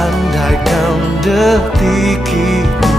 Andaikan detik itu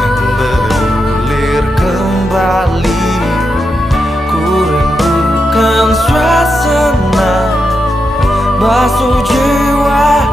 Kan berulir kembali Ku rindukan suasana Basuh